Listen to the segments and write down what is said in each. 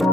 Lying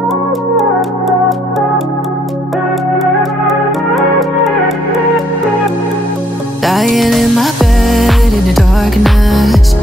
in my bed in the darkness,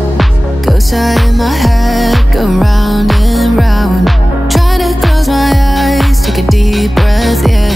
ghost eye in my head, go round and round. Trying to close my eyes, take a deep breath, yeah.